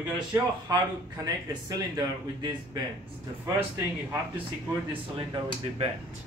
we're going to show how to connect a cylinder with these bends. The first thing you have to secure this cylinder with the bend.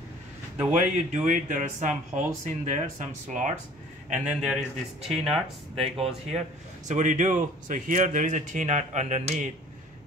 The way you do it, there are some holes in there, some slots, and then there is this T-nuts that goes here. So what you do, so here there is a T-nut underneath,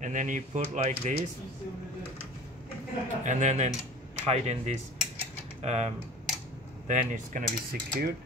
and then you put like this, and then, then tighten this, um, then it's going to be secured.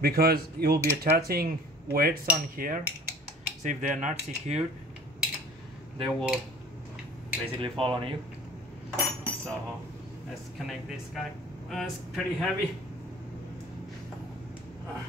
Because you will be attaching weights on here, so if they're not secured, they will basically fall on you. So let's connect this guy. Uh, it's pretty heavy. Uh.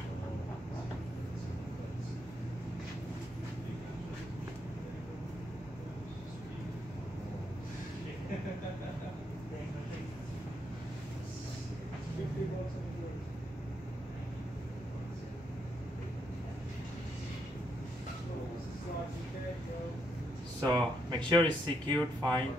So make sure it's secured fine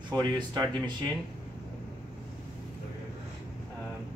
before you start the machine. Um,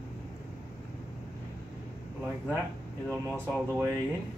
like that, it's almost all the way in.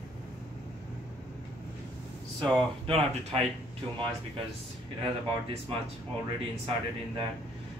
So don't have to tight too much because it has about this much already inserted in that.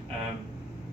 Um,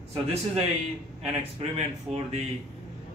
so this is a an experiment for the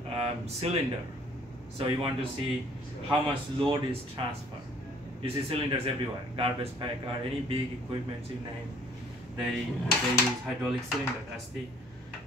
um, cylinder. So you want to see how much load is transferred. You see cylinders everywhere, garbage pack or any big equipment you name, they, they use hydraulic cylinder. That's the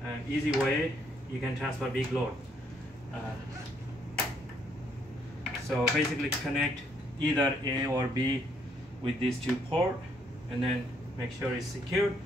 uh, easy way you can transfer big load. Uh, so basically connect either A or B with these two port and then make sure it's secured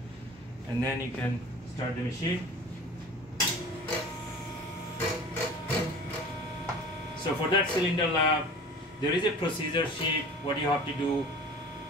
and then you can start the machine. So for that cylinder lab, there is a procedure sheet, what you have to do,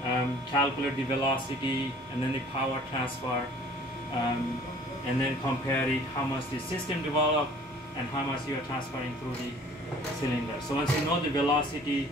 um, calculate the velocity and then the power transfer, um, and then compare it, how much the system developed and how much you are transferring through the cylinder. So once you know the velocity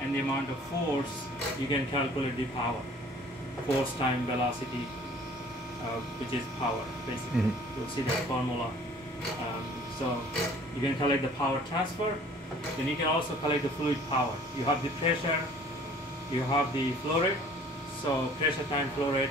and the amount of force, you can calculate the power. Force time velocity, uh, which is power, basically. Mm -hmm. You'll see that formula. Um, so you can collect the power transfer, then you can also collect the fluid power. You have the pressure, you have the flow rate. So pressure time flow rate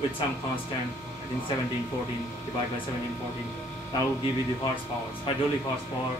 with some constant, I think 1714 divided by 1714. That will give you the horsepower, hydraulic horsepower,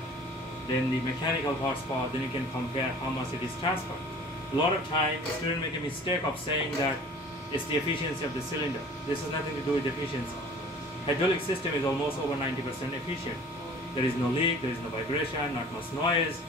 then the mechanical horsepower, then you can compare how much it is transferred. A lot of time, students make a mistake of saying that it's the efficiency of the cylinder. This has nothing to do with efficiency. Hydraulic system is almost over 90% efficient. There is no leak, there is no vibration, not much noise.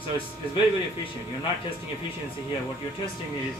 So it's, it's very, very efficient. You're not testing efficiency here. What you're testing is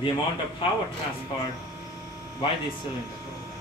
the amount of power transferred by this cylinder.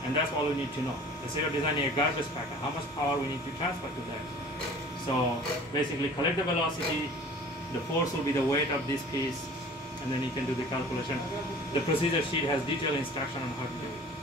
And that's all we need to know. Say you're designing a garbage packer, how much power we need to transfer to that. So basically collect the velocity, the force will be the weight of this piece, and then you can do the calculation. The procedure sheet has detailed instruction on how to do it.